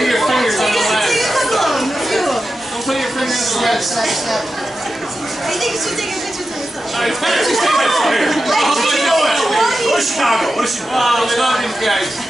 put your fingers on the ledge. Don't put your fingers on the ledge. I think it's taking a picture of herself. I think she's taking a picture of herself. What is she doing? Chicago? What is she? Oh, we love these guys.